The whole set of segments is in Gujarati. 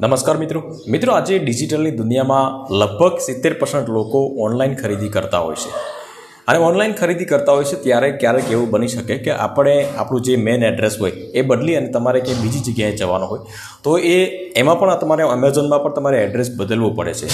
નમસ્કાર મિત્રો. મિત્રો, આજે ડિજિટલની દુનિયામાં લગભગ સિત્તેર પર્સન્ટ લોકો ઓનલાઈન ખરીદી કરતા હોય છે. અને ઓનલાઈન ખરીદી કરતા હોય છે ત્યારે ક્યારેક એવું બની શકે કે આપણે આપણું જે મેન એડ્રેસ હોય એ બદલી અને તમારે ક્યાંય બીજી જગ્યાએ જવાનું હોય. તો એ એમાં પણ તમારે એમેઝોનમાં પણ તમારે એડ્રેસ બદલવું પડે છે.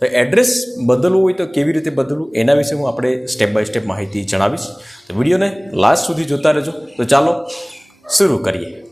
તો એડ્રેસ બદલવું હોય તો કેવી રીતે બદલવું? એના વિશે હું આપણે સ્ટેપ બાય સ્ટેપ માહિતી જણાવીશ. તો વિડીયોને લાસ્ટ સુધી જોતા રહેજો. તો ચાલો, શરૂ કરીએ.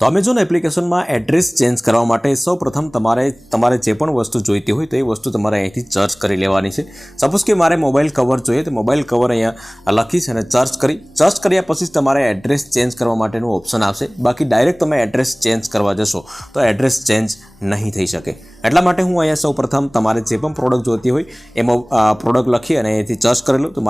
તો અમેઝોન એપ્લિકેશનમાં એડ્રેસ ચેન્જ કરવા માટે સૌ પ્રથમ તમારે તમારે જે પણ વસ્તુ જોઈતી હોય તો એ વસ્તુ તમારે અહીંથી સર્ચ કરી લેવાની છે. સપોઝ કે મારે મોબાઈલ કવર જોઈએ, તો મોબાઈલ કવર અહીંયા લખીશ અને સર્ચ કરી સર્ચ કર્યા પછી જ તમારે એડ્રેસ ચેન્જ કરવા માટેનું ઓપ્શન આવશે. બાકી ડાયરેક્ટ તમે એડ્રેસ ચેન્જ કરવા જશો, તો એડ્રેસ ચેન્જ નહીં થઈ શકે. એટલા માટે હું અહીંયા સૌ પ્રથમ તમારે જે પણ પ્રોડક્ટ જોઈતી હોય, એમાં પ્રોડક્ટ લખી અને અહીંથી સર્ચ કરેલું તો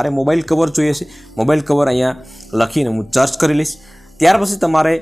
મારે મોબાઈલ કવર જોઈએ છે. મોબાઈલ કવર અહીંયા લખીને હું સર્ચ કરી લઈશ. ત્યાર પછી તમારે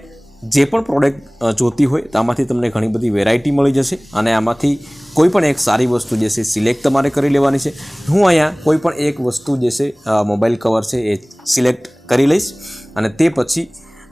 જે પણ પ્રોડક્ટ જોતી હોય તો તમને ઘણી બધી વેરાયટી મળી જશે અને આમાંથી કોઈ પણ એક સારી વસ્તુ જે છે સિલેક્ટ તમારે કરી લેવાની છે. હું અહીંયા કોઈ પણ એક વસ્તુ જે છે મોબાઈલ કવર છે, એ સિલેક્ટ કરી લઈશ અને તે પછી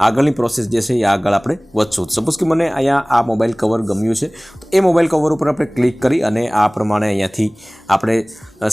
આગળની પ્રોસેસ જે છે, એ આગળ આપણે વધશું. સપોઝ કે મને અહીંયા આ મોબાઈલ કવર ગમ્યું છે, તો એ મોબાઈલ કવર ઉપર આપણે ક્લિક કરી અને આ પ્રમાણે અહીંયાથી આપણે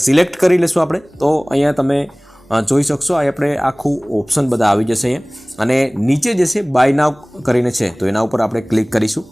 સિલેક્ટ કરી લઈશું આપણે. તો અહીંયા તમે જોઈ શકશો. આ આપણે આખું ઓપ્શન બધા આવી જશે અને નીચે જે છે બાય નાવ કરીને છે, તો એના ઉપર આપણે ક્લિક કરીશું.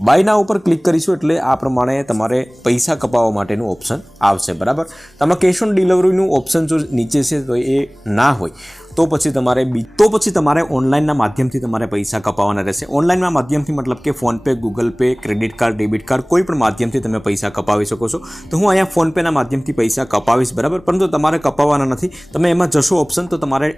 બાયના ઉપર ક્લિક કરીશું એટલે આ પ્રમાણે તમારે પૈસા કપાવવા માટેનું ઓપ્શન આવશે. બરાબર? તમે કેશ ઓન ડિલિવરીનું ઓપ્શન જો નીચે છે, તો એ ના હોય. તો પછી તમારે તો પછી તમારે ઓનલાઈનના માધ્યમથી તમારે પૈસા કપાવવાના રહેશે. ઓનલાઈનના માધ્યમથી મતલબ કે PhonePe Google Pay credit card debit card કોઈ પણ માધ્યમથી તમે પૈસા કપાવી શકો છો. તો હું અહીંયા ફોનપેના માધ્યમથી પૈસા કપાવીશ, બરાબર? પરંતુ તમારે કપાવવાના નથી. તમે એમાં જશો ઓપ્શન તો તમારે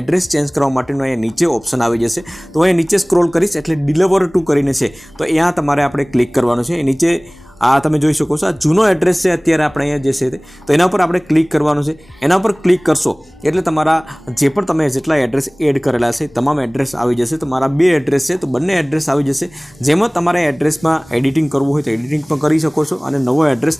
એડ્રેસ ચેન્જ કરવા માટેનો અહીંયા નીચે ઓપ્શન આવી જશે. તો અહીંયા નીચે સ્ક્રોલ કરીશ, એટલે ડિલિવર ટુ કરીને છે. તો અહીંયા તમારે આપણે ક્લિક કરવાનું છે. નીચે આ તમે જોઈ શકો છો. આ જૂનો એડ્રેસ છે અત્યારે આપણે અહીંયા જે છે તે. તો એના ઉપર આપણે ક્લિક કરવાનું છે. એના ઉપર ક્લિક કરશો એટલે તમારા જે પણ તમે જેટલા એડ્રેસ એડ કરેલા છે, તમામ એડ્રેસ આવી જશે. તો મારા બે એડ્રેસ છે, તો બંને એડ્રેસ આવી જશે. જેમાં તમારે એડ્રેસમાં એડિટિંગ કરવું હોય તો એડિટિંગ પણ કરી શકો છો અને નવો એડ્રેસ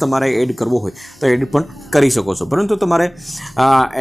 તમારે એડ કરવો હોય તો એડિટ પણ કરી શકો છો. પરંતુ તમારે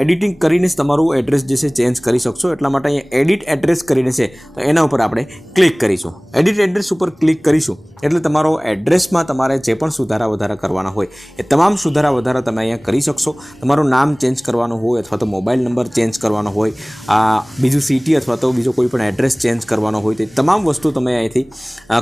એડિટિંગ કરીને જ તમારું એડ્રેસ જે છે ચેન્જ કરી શકશો. એટલા માટે અહીંયા એડિટ એડ્રેસ કરીને છે. તો એના ઉપર આપણે ક્લિક કરીશું. એડિટ એડ્રેસ ઉપર ક્લિક કરીશું. એટલે તમારો એડ્રેસમાં તમારે જે પણ સુધારા વધારા કરવાના હોય, એ તમામ સુધારા વધારા તમે અહીંયા કરી શકશો. તમારું નામ ચેન્જ કરવાનું હોય અથવા તો મોબાઈલ નંબર ચેન્જ કરવાનો હોય, આ બીજું સિટી અથવા તો બીજો કોઈ પણ એડ્રેસ ચેન્જ કરવાનો હોય, તે તમામ વસ્તુ તમે અહીંથી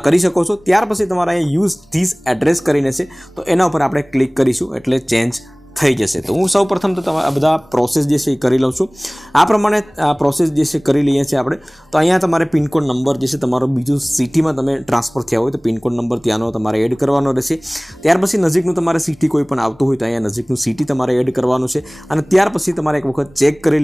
કરી શકો છો. ત્યાર પછી તમારે અહીંયા યુઝ ધીસ એડ્રેસ કરીને છે, તો એના ઉપર આપણે ક્લિક કરીશું એટલે ચેન્જ થઈ જશે. તો હું સૌ પ્રથમ તો તમારા બધા પ્રોસેસ જે છે એ કરી લઉં છું. આ પ્રમાણે આ પ્રોસેસ જે છે કરી લઈએ છીએ આપણે. તો અહીંયા તમારે પિનકોડ નંબર જે છે તમારો બીજું સિટીમાં તમે ટ્રાન્સફર થયા હોય તો પિનકોડ નંબર ત્યાંનો તમારે એડ કરવાનો રહેશે. ત્યાર પછી નજીકનું તમારે સિટી કોઈ પણ આવતું હોય તો અહીંયા નજીકનું સિટી તમારે એડ કરવાનું છે. અને ત્યાર પછી તમારે એક વખત ચેક કરી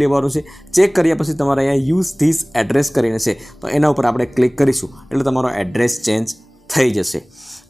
લેવાનું છે. ચેક કર્યા પછી તમારે અહીંયા યુઝ ધીસ એડ્રેસ કરીને છે. તો એના ઉપર આપણે ક્લિક કરીશું. એટલે તમારો એડ્રેસ ચેન્જ થઈ જશે.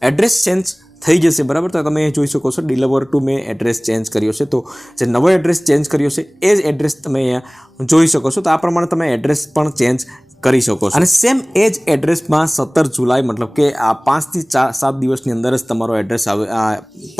એડ્રેસ ચેન્જ થઈ જશે, બરાબર? તો તમે જોઈ શકો છો ડિલિવર ટુ મેં એડ્રેસ ચેન્જ કર્યો છે. તો જે નવો એડ્રેસ ચેન્જ કર્યો છે, એ જ એડ્રેસ તમે અહીંયા જોઈ શકો છો. તો આ પ્રમાણે તમે એડ્રેસ પણ ચેન્જ કરી શકો છો. અને સેમ એ જ એડ્રેસમાં સત્તર જુલાઈ, મતલબ કે આ પાંચથી ચાર, સાત દિવસની અંદર જ તમારો એડ્રેસ આવે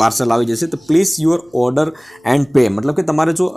પાર્સલ આવી જશે. તો please your order and pay મતલબ કે તમારે જો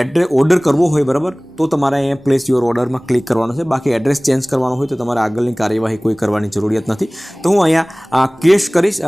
એડ્રેસ ઓર્ડર કરવો હોય, બરાબર? તો તમારે અહીંયા પ્લેસ યોર ઓર્ડરમાં ક્લિક કરવાનું છે. બાકી એડ્રેસ ચેન્જ કરવાનો હોય તો તમારે આગળની કાર્યવાહી કોઈ કરવાની જરૂરિયાત નથી. તો હું અહીંયા કેશ કરીશ.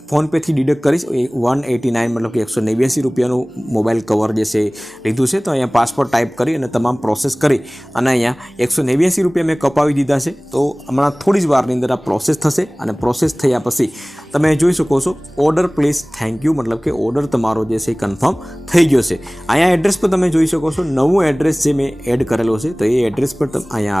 ફોનપેથી ડિડક્ટ કરીશ. વન એટી નાઇન મતલબ કે એકસો નેવ્યાસી રૂપિયાનું મોબાઈલ કવર જે છે લીધું છે, તો અહીંયા પાસપોર્ટ ટાઈપ કરી અને તમામ પ્રોસેસ કરી અને અહીંયા એકસો નેવ્યાસી રૂપિયા મેં કપાવી દીધા છે. તો હમણાં થોડી જ વારની અંદર આ પ્રોસેસ થશે અને પ્રોસેસ થયા પછી તમે જોઈ શકો છો, ઓર્ડર પ્લીઝ થેન્ક યુ મતલબ કે ઓર્ડર તમારો જે છે કન્ફર્મ થઈ ગયો છે. અહીંયા એડ્રેસ પર તમે જોઈ શકો છો, નવું એડ્રેસ જે મેં એડ કરેલો છે, તો એ એડ્રેસ પર અહીંયા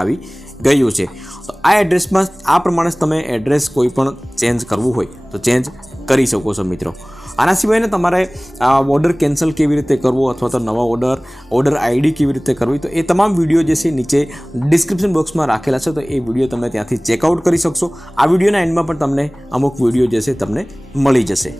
આવી ગયું છે. તો આ એડ્રેસમાં આ પ્રમાણે તમે એડ્રેસ કોઈ પણ ચેન્જ કરવું હોય તો ચેન્જ કરી શકો છો મિત્રો. આના સિવાયને તમારે આ ઓર્ડર કેન્સલ કેવી રીતે કરવો અથવા તો નવા ઓર્ડર ઓર્ડર આઈડી કેવી રીતે કરવી, તો એ તમામ વીડિયો જે છે નીચે ડિસ્ક્રિપ્શન બોક્સમાં રાખેલા છે, તો એ વીડિયો તમે ત્યાંથી ચેકઆઉટ કરી શકશો. આ વિડીયોના એન્ડમાં પણ તમને અમુક વીડિયો જે છે તમને મળી જશે.